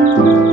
嗯。